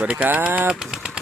วัสดีครับ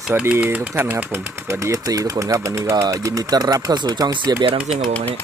สวัสดีทุกท่านครับผม สวัสดี FC ทุกคนครับ วันนี้ก็ยินดีต้อนรับเข้าสู่ช่องเสียเบียร์น้ำเสียงครับผมวันนี้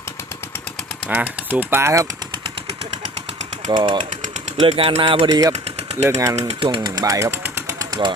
มาสู่ปลาครับ ก็เลิกงานมาพอดีครับ เลิกงานช่วงบ่ายครับ ก็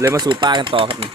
เลยมาสู่ปลากันต่อครับนี่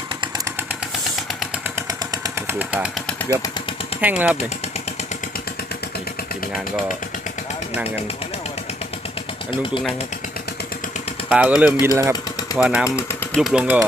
มาสู่ปลาเกือบแห้งแล้วครับนี่นี่ทีมงานก็นั่งกันอันนุงตุงนั่งครับปลาก็เริ่มยินแล้วครับ พราะว่าน้ำยุบลงก็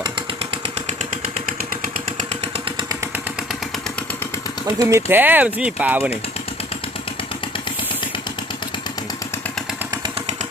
มันคือมีแท้ มันมีปลาปะนี่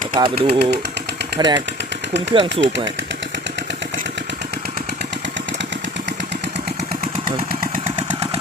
จะพาไปดูแผนกคุมเครื่องสูบหน่อย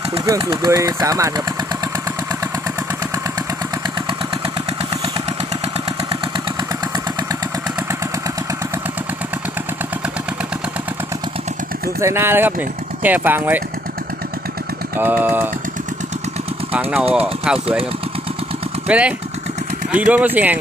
คุมเครื่องสูบโดยสามารถครับ สูบใส่หน้าเลยครับนี่แค่ฟางไว้เอ่อฟางเน่าก็ข้าวสวยครับไปเลยอีกโดนมาเสียง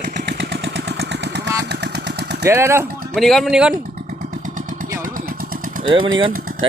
ประมาณเดี๋ยวเดี๋ยวเดี๋ยวมันนี่ก่อนมันนี่ก่อนเกี่ยวรุ่นเออมันนี่ก่อนใส่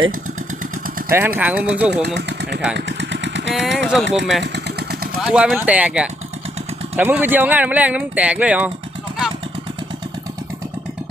ใส่หันขางมึงเบิ่งส่งผมมึงหันขางแหมส่งผมแหม่กูว่ามันแตกอะแต่มึงไปเที่ยวงานมาแรงนะมึงแตกเลยเหรอลองน้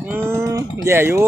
อืมแย่อยู่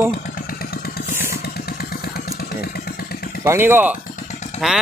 นี่ ฝั่งนี้ก็หา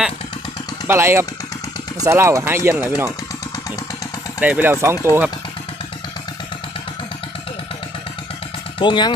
ปลาไหลครับภาษาเล่ากับหาเอียนแหละพี่น้องได้ไปแล้วสองตัวครับพงยัง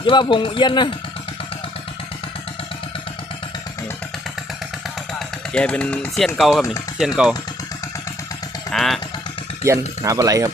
อย่ว่าพงเอียนนะแกเป็นเซียนเก่าครับนี่เซียนเก่าหาเอียนหาปลาไหลครับ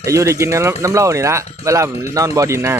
แต่อยู่ได้กินน้ำน้ำเล้านี่ละเวลาผมนอนบอดินนะ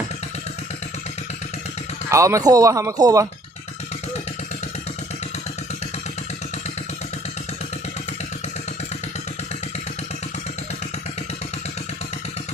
เอาไมโครวะเอาไมโครวะ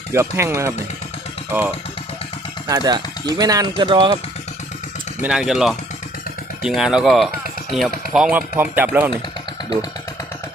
เกือบแห้งแล้วครับนี่ก็น่าจะอีกไม่นานเกินรอครับ ไม่นานเกินรอทีมงานเราก็นี่ครับพร้อมครับพร้อมจับแล้วครับนี่ดู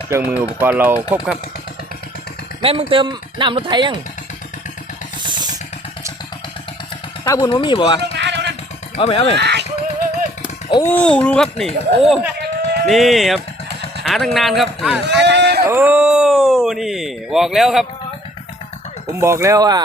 เครื่องมืออุปกรณ์เราครบครับ แม่มึงเติมน้ำรถไถยังถ้าบุญว่ามีบ่วะ เอาไหมเอาไหมโอ้ดูครับนี่โอ้นี่ครับหาตั้งนานครับนี่โอ้นี่บอกแล้วครับ ผมบอกแล้วว่า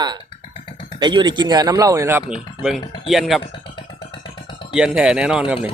ได้อยู่ได้กินกับน้ำเหล้านี่แหละครับนี่เบิ่งเอียนครับ เอียนแท้แน่นอนครับนี่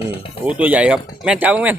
นี่โอ้ตัวใหญ่ครับ แม่นจ้าบ้างแม่น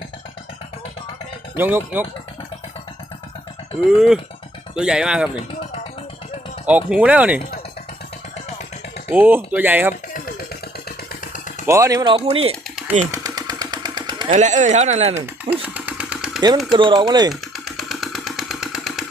ยกยกยก ออตัวใหญ่มากครับนี่ ออกหูแล้วนี่ โอ้ ตัวใหญ่ครับบอนี่มันออกหูนี่ นี่นั่นแหละเออเท่านั้นแหละนั่นเห็นมันกระโดดออกมาเลย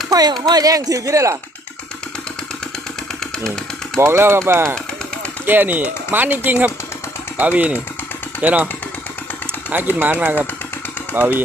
ห้อยห้อยแดงถือกี่ได้ล่ะบอกแล้วครับว่าแกนี่มันจริงๆครับปาวีนี่ใช่เนาะหากินมานมาครับบาวี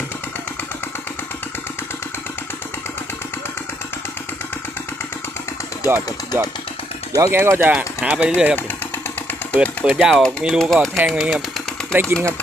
ยอดครับยอด เดี๋ยวแกก็จะหาไปเรื่อยครับ เปิดเปิดย่าออกไม่รู้ก็แทงไว้ครับ ได้กินครับ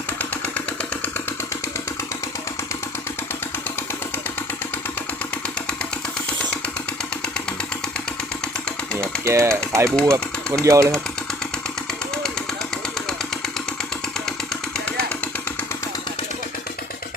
เนี่ยครับแกสายบูครับคนเดียวเลยครับ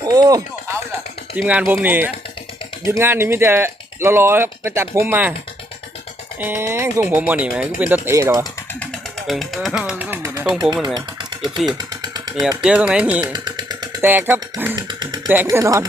โอ้ทีมงานผมนี่หยุดงานนี่มีแต่รอๆครับไปตัดผมมา แองทรงผมวันนี้ไหมก็เป็นตะเตะกับวะเอิงเออต้องหมดเลยทรงผมมันไหมเอฟซีนี่ครับเจอตรงไหนนี่แตกครับ แตกแน่นอน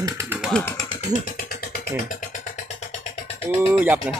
เออยับนะ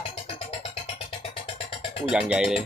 อู้อย่างใหญ่เลย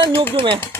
ยังไม่ไ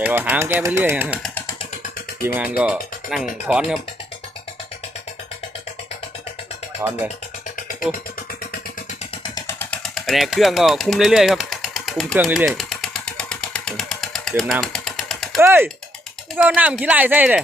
แกก็หาแกไปเรื่อยครับทีมงานก็นั่งถอนครับถอนไปอ้แผนกเครื่องก็คุมเรื่อยๆครับ คุมเครื่องเรื่อยๆเติมน้ำเฮ้ยนี่ก็น้ำขี้ไล่ใส่เลย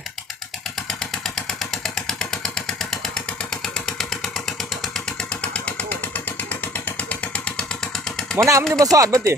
หมอน้ำมันจะมาสอดบ่ติ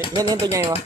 เห็นเห็นเห็นตัวใหญ่วะ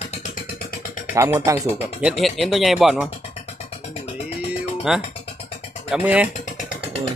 ถามคนตั้งสูงครับเห็นเห็นเห็นตัวใหญ่บ่อนวะฮะจับมือไงอืม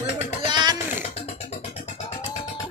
มือมันเอื้อน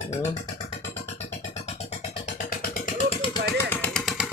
อืม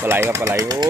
ปลาไหลครับปลาไหลโอ้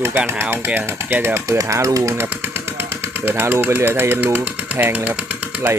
ดูการหาของแกครับ แกจะเปิดหารูนะครับ เปิดหารูไปเรื่อยถ้าเห็นรูแทงเลยครับ ไล่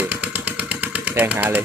แทงหาเลย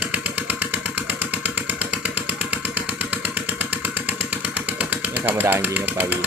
ไม่ธรรมดาจริงครับปาวี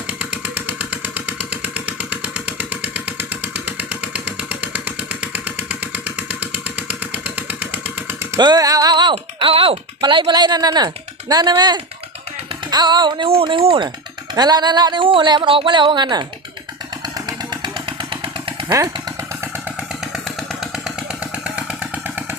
เฮ้ยเอาเอาเอาเอาเอาปลาไหลปลาไหลนั่นนั่นน่ะนั่นนะแม่เอาเอาในหูในหูน่ะ นั่นละนั่นละในหูแหละมันออกมาแล้วว่างั้นน่ะฮะ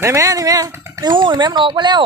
นี่แม่นี่แม่ในหูนี่แม่มันออกมาแล้ว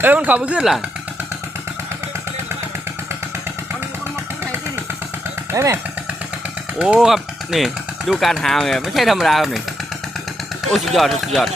เออมันเข้าไปขึ้นล่ะมันมีคนมาคุยไทยที่นี่ได้ไหมโอ้ครับนี่ดูการหาเลยไม่ใช่ธรรมดาครับนี่โอ้สุดยอดสุดยอด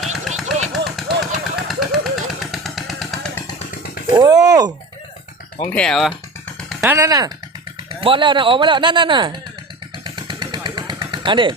โอ้ของแถวอะ นั่นนั่นน่ะบอลแล้วนะออกมาแล้วนั่นนั่นน่ะอันนี้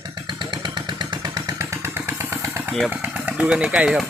นี่ครับดูกันใกล้ๆครับ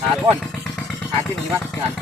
ขาดก้อนขาดที่นี่ปะกัน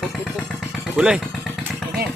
ปุ๊บปุ๊บปุ๊บขุดเลยนี่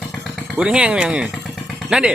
ขุดให้แห้งไหมยังไงนั่นดิ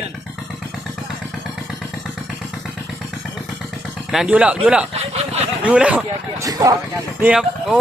นั่นอยู่แล้วอยู่แล้ว อยู่แล้วเกียร์เกียร์นี่ครับโอ้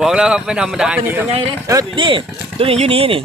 บอกแล้วครับไม่ธรรมดาจตัวรินี้งๆคตัรัวบใหญ่เด้เออนี่ตัวนี้อยู่นี่นี่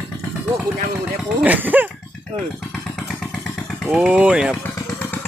ว่าคุณยังคุณเนี่ยปูเออโอ้ยครับ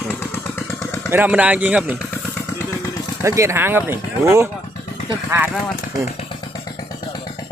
นี่ไม่ธรรมดาจริงครับนี่สังเกตหางครับนี่โอ้จะขาดมั้งมัน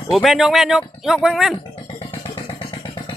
โอ้แม่นยกแม่นยกยกแม่นแม่น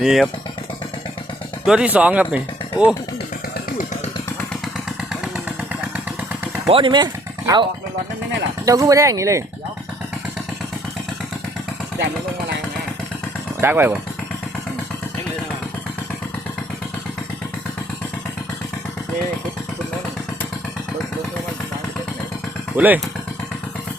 นี่ครับตัวที่สองครับนี่โอ้บอนี่แม่ เอาเอาร้อนๆนั่นไม่ได้หรอเจ้าคือไปแดงนี่เลยจับมันลงมาล้างนะดักไว้บ่นี่คุณคุณนั่นรถรถมันล้างไปที่ไหนขุดเลย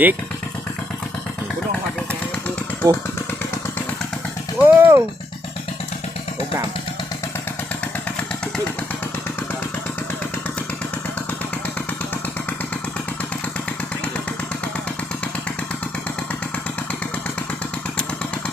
อีกคุณลองมาดูแข่งคือโอ้โอ้ตกน้ำ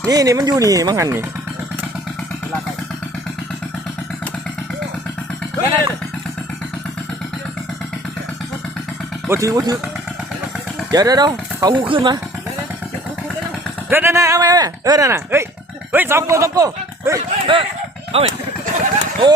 นี่นี่มันอยู่นี่มังหันนี่บ่ถือบ่ถือเดี๋ยวเดี๋ยวเดี๋ยวเขาหูขึ้นมาเดี๋ยวเดี๋ยวเดี๋ยวเอาไหมเอาไหมเออนั่นน่ะเฮ้ยเฮ้ยสองตัวสองตัวเฮ้ยเออเอาไหมโอ้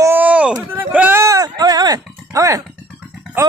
เออเอาไหมเอาไหมเอาไหมโอ้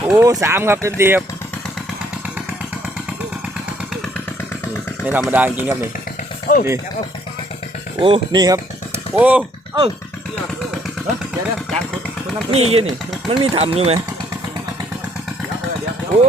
โอ้สามครับเต็มทีครับ ไม่ธรรมดาจริงๆครับนี่โอ้นี่จับเอาโอ้นี่ครับ โอ้เออเดี๋ยวเดี๋ยวจับคุณคุณน้ำนี่ยี่นี่ มันมีทำอยู่ไหมเดี๋ยวโอ้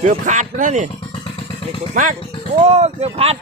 เกือบขาดไปแล้วนี่มากโอ้เกือบขาด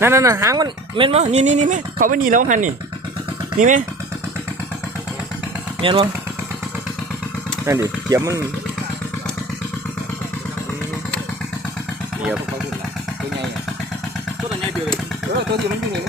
นั่นนั่นนั่นหางมันเม่นมั้นี่นี่นี่ไหมเขาไปนี่แล้วหันนี่นี่ไหมเม่นมั้นั่นดิเดี๋ยวมัน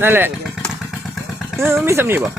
นั่นแหละเออมีสำนีบ่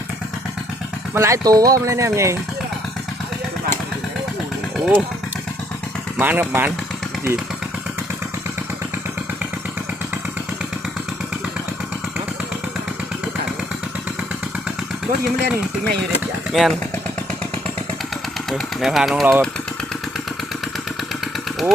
มันหลายตัวว่ามันเลยแนมไงโอ้หมานครับหมานดีรถยิ้มเล่นนี่ถึงไงอยู่เด็กจ้ะแม่นแม่พาน้องเราโอ้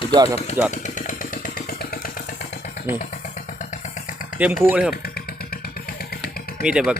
สุดยอดครับสุดยอด นี่เตรียมคู่เลยครับ มีแต่แบบ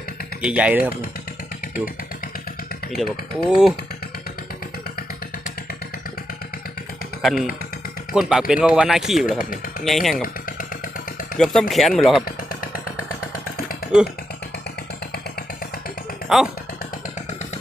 ใหญ่ๆเลยครับดูมีแต่แบบโอ้คันคนปากเป็นก็ว่าหน้าขี้อยู่แล้วครับนี่ไงแห้งครับ เกือบซ้ำแขนหมดแล้วครับเออเอา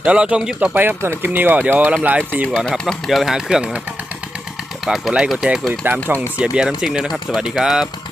เดี๋ยวเราชมคลิปต่อไปครับสำหรับคลิปนี้ก็เดี๋ยวลำลายซีก่อนนะครับเนาะเดี๋ยวไปหาเครื่องครับฝากกดไลค์กดแชร์กดติดตามช่องเสียเบียร์น้ำซิ่งด้วยนะครับ สวัสดีครับ